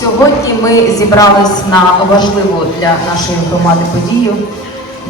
Сьогодні ми зібрались на важливу для нашої громади подію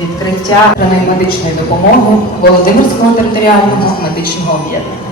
відкриття медичної допомоги Володимирського територіального медичного об'єднання.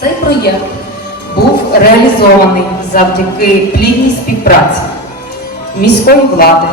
Цей проєкт був реалізований завдяки плідній співпраці міської влади,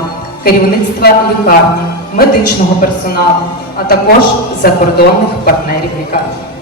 керівництва лікарні, медичного персоналу, а також закордонних партнерів лікарні.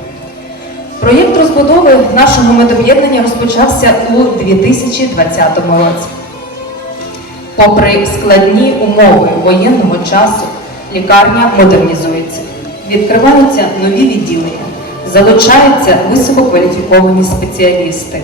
Проєкт розбудови нашого медоб'єднання розпочався у 2020 році. Попри складні умови воєнного часу, лікарня модернізується, відкриваються нові відділення, залучаються висококваліфіковані спеціалісти.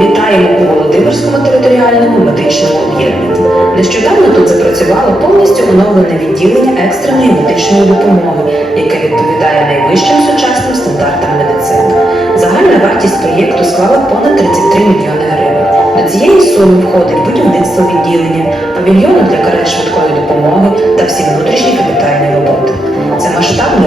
Вітаємо у Володимирському територіальному медичному об'єднанні. Нещодавно тут запрацювало повністю оновлене відділення екстреної медичної допомоги, яке відповідає найвищим сучасним стандартам медицини. Загальна вартість проєкту склала понад 33 мільйони гривень. До цієї суми входить будівництво відділення, павільйону для карет швидкої допомоги та всі внутрішні капітальні роботи. Це масштабне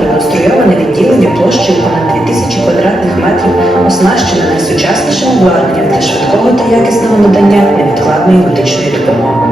реконструйоване відділення площею понад 2000 квадратних метрів, оснащене найсучаснішим обладнанням для швидкого та якісного надання невідкладної медичної допомоги.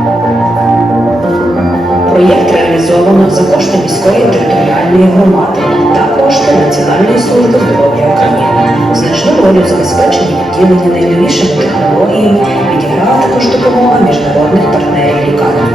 Проєкт реалізовано за кошти міської територіальної громади та кошти Національної служби здоров'я України. Значну роль у забезпеченні відділення найновішими технологіями відіграла також допомога міжнародних партнерів лікарні.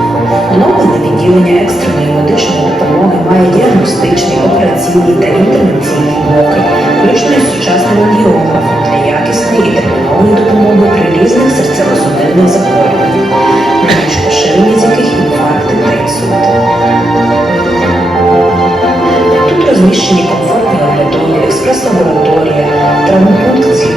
Оновлене відділення екстреної медичної допомоги має діагностичний, операційний та інтервенційний блоки, включно із сучасним ангіографом для якісної і термінової допомоги при різних серцево-судинних захворюваннях,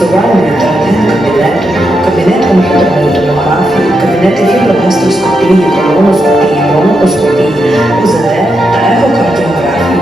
гіпсувальною та рентген-кабінетом, кабінет комп'ютерної томографії, кабінети фіброгастроскопії, колоноскопії, бронхоскопії, УЗД та ехокардіографії.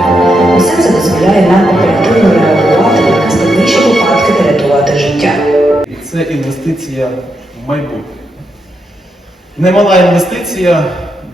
Усе це дозволяє нам оперативно реагувати на найскладніші випадки та рятувати життя. Це інвестиція в майбутнє. Немала інвестиція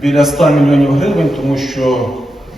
біля 100 мільйонів гривень, тому що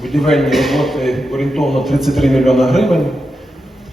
будівельні роботи орієнтовно 33 мільйони гривень,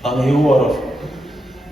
ангіограф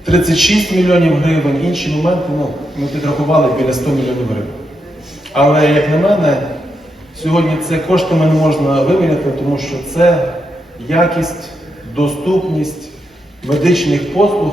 36 мільйонів гривень, інші моменти ну, ми підрахували біля 100 мільйонів гривень. Але, як на мене, сьогодні це коштами не можна виміряти, тому що це якість, доступність медичних послуг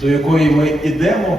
до якої ми йдемо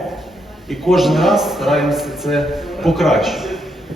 і кожен раз стараємося це покращити,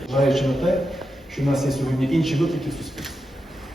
зважаючи на те, що в нас є сьогодні інші виклики в суспільстві.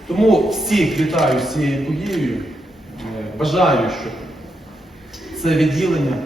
Тому всіх вітаю з цією подією. Е, Бажаю, щоб це відділення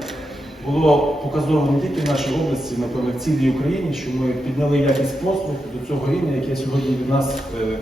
було показово тільки в нашій області, напевно, в цілій Україні, що ми підняли якість послуг до цього рівня, яке сьогодні від нас е,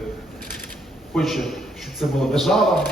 хоче, щоб це була держава.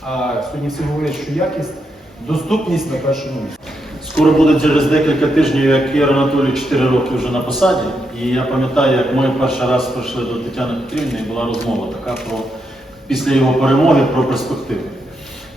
А сьогодні всі говорять, що якість, доступність на першому місці. Скоро буде через декілька тижнів, як Ігор Анатолій 4 роки вже на посаді. І я пам'ятаю, як ми перший раз прийшли до Тетяни Петрівни, і була розмова така про після його перемоги про перспективи.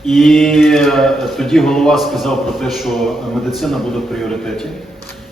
І е, тоді голова сказав про те, що медицина буде в пріоритеті.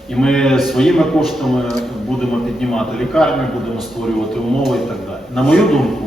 І ми своїми коштами будемо піднімати лікарню, будемо створювати умови і так далі. На мою думку,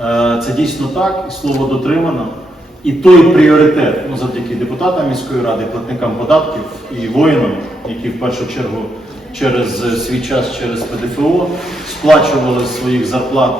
е, це дійсно так, і слово дотримано. І той пріоритет, ну завдяки депутатам міської ради, платникам податків і воїнам, які в першу чергу через свій час через ПДФО сплачували своїх зарплат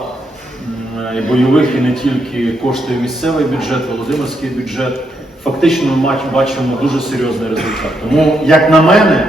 і бойових і не тільки кошти в місцевий бюджет, Володимирський бюджет. Фактично ми бачимо дуже серйозний результат. Тому, як на мене,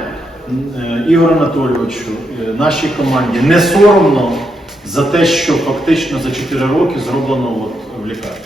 е, Ігор Анатолійовичу, е, нашій команді не соромно за те, що фактично за 4 роки зроблено от в лікарні.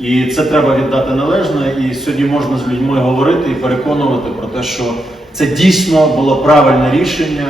І це треба віддати належно. І сьогодні можна з людьми говорити і переконувати про те, що це дійсно було правильне рішення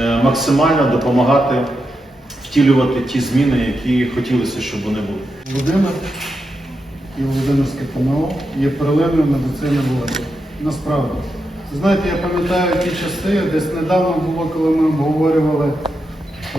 е, максимально допомагати втілювати ті зміни, які хотілося, щоб вони були. Володимир і Володимирське ПМО є паралельною медицини влади. Насправді. Знаєте, я пам'ятаю ті часи, десь недавно було, коли ми обговорювали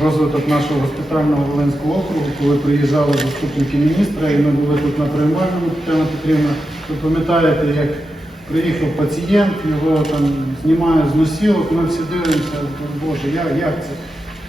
розвиток нашого госпітального Волинського округу, коли приїжджали заступники міністра, і ми були тут на приймальному Тетяна Петрівна. Ви пам'ятаєте, як приїхав пацієнт, його там знімають з носілок, ми всі дивимося, Боже, як, як це?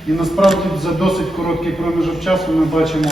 І насправді за досить короткий проміжок часу ми бачимо,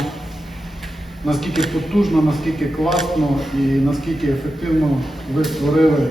наскільки потужно, наскільки класно і наскільки ефективно ви створили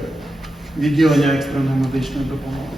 відділення екстреної медичної допомоги.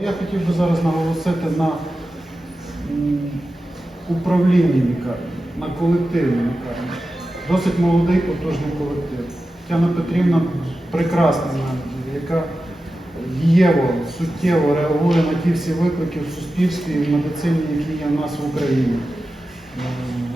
Я хотів би зараз наголосити на управлінні лікарні, на колективі лікарні. Досить молодий, потужний колектив. Тетяна Петрівна прекрасна менеджер, яка дієво, суттєво реагує на ті всі виклики в суспільстві і в медицині, які є в нас в Україні. Е,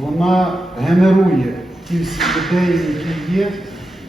Вона генерує ті всі ідеї, які є.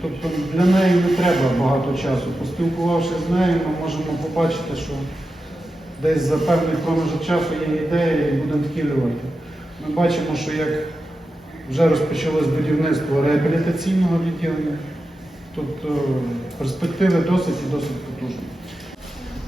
Тобто для неї не треба багато часу. Поспілкувавшись з нею, ми можемо побачити, що десь за певний проміжок часу є ідея і будемо втілювати. Ми бачимо, що як вже розпочалось будівництво реабілітаційного відділення, тобто перспективи досить і досить потужні.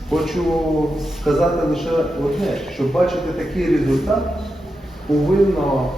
Хочу сказати лише одне, щоб бачити такий результат, повинно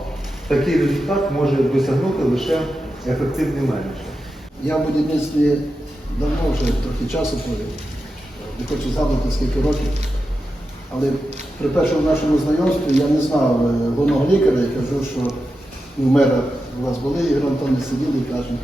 такий результат може досягнути лише ефективний менеджер. Я в будівництві давно вже трохи часу провів, не хочу згадувати скільки років. Але при першому нашому знайомстві я не знав е, головного лікаря і кажу, що ну, мера у вас були, Ігор Антонович сиділи і кажуть,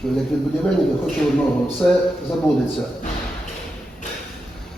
що як від будівельника хочу одного, все забудеться.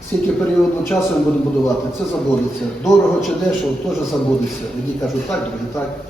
Скільки періоду часу ми будемо будувати, це забудеться. Дорого чи дешево, теж забудеться. Одні кажуть так, другі так.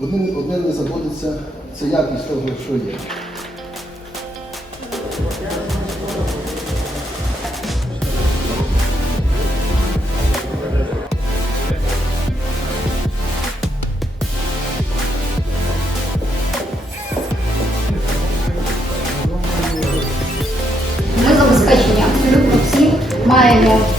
Одним не забудеться, це якість того, що є.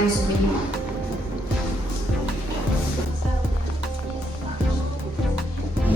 Маємо сьогодні.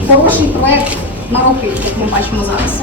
Хороший проект на роки, як ми бачимо зараз.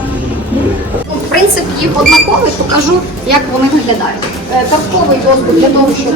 Ну, принцип їх однаковий, покажу, як вони виглядають. Е, Картковий доступ для того, щоб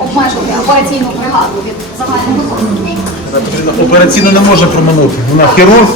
обмежити операційну бригаду від загального використання. Операційно не може проминути. Вона хірург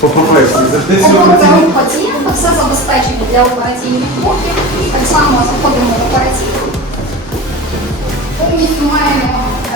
по професії. Завжди. Пацієнта, все забезпечено для операційних блоків. Так само заходимо в операційну. Повністю маємо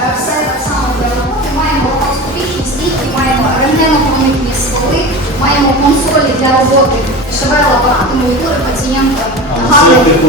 е, все так само для роботи, маємо лапароскопічні стійки, маємо рентгенопроникні столи, маємо консолі для роботи ШВЛ апарату, монітори пацієнта. Гарний, типу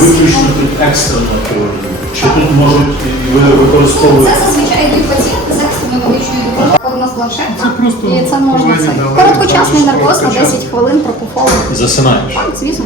виключно тут екстрена хірургія. Чи тут можуть і ви використовуєте? Це зазвичай йдуть пацієнти з екстреною медичною допомогою. У нас планшет, Це просто і це можна це. Короткочасний наркоз на качати. 10 хвилин пропуховує. Засинаєш. Так, звісно.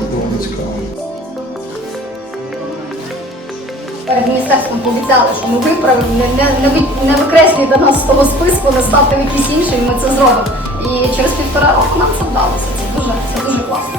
Перед міністерством пообіцяли, що ми виправимо, не, не, не, ви- не викреслюйте нас з того списку, не ставте в якийсь інший, ми це зробимо. І через півтора року нам це вдалося. Це дуже, це дуже класно.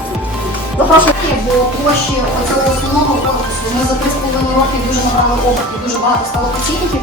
Запрошую, бо площі цього основного корпусу ми за 3,5 роки дуже набрали обертів, дуже багато стало пацієнтів,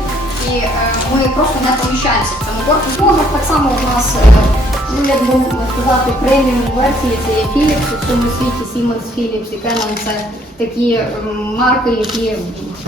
і е, ми просто не поміщаємося в цьому корпусі. Може, так само у нас, е, ну як би сказати, преміум версії це є Philips, у цьому світі Siemens, Philips і Canon це такі ем, марки, які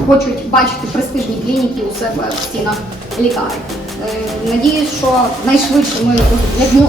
хочуть бачити престижні клініки у себе в стінах лікарень. Е, Надіюсь, що найшвидше ми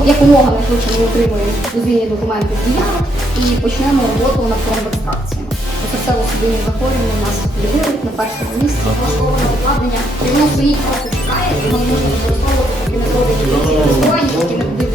якомога найшвидше ми отримуємо дозвільні документи з діями і почнемо роботу над екстракціями. Серцево судинні захворювання у нас лідирують на першому місці. Влаштоване обладнання. Воно стоїть просто чекає, його можна використовувати, поки не зробить розстроєння, які не.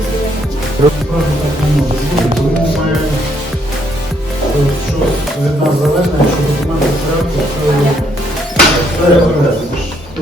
Насправді так не може бути, ми маємо е, від нас залежне, якщо документи треба,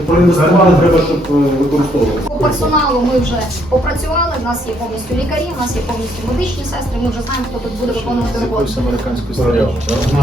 Проінвестували треба, щоб використовувати. По персоналу ми вже попрацювали. У нас є повністю лікарі, у нас є повністю медичні сестри. Ми вже знаємо, хто тут буде виконувати роботу.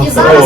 І зараз,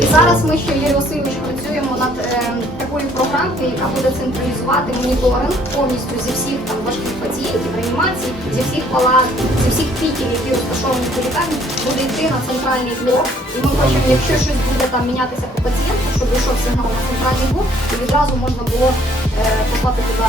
і зараз ми ще Юрій Васильович працюємо над е, такою програмкою, яка буде централізувати моніторинг повністю зі всіх там важких пацієнтів, реанімацій, зі всіх палат, зі всіх піків, які розташовані в лікарні, буде йти на центральний блок. І ми хочемо, якщо щось буде там мінятися по пацієнту, щоб йшов сигнал на центральний блок, і відразу можна було е, послати туди